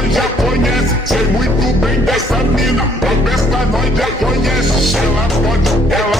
nós já conhece, sei muito bem dessa mina. A besta nós já conhece. Ela pode, ela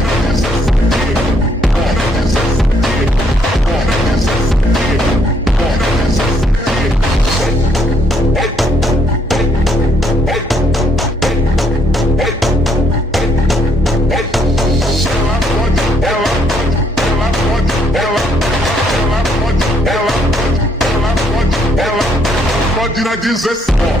Cela désespoir.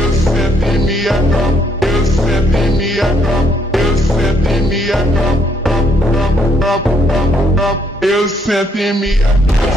Eu senti minha, eu senti minha, eu senti minha, eu senti minha.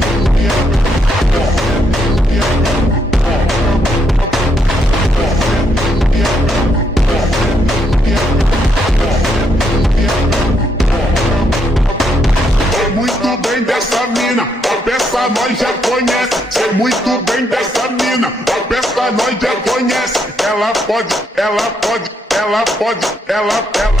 Mina, a peça nós já conhece. Sei muito bem dessa mina, a peça nós já conhece. Ela pode, ela pode, ela pode, ela, ela,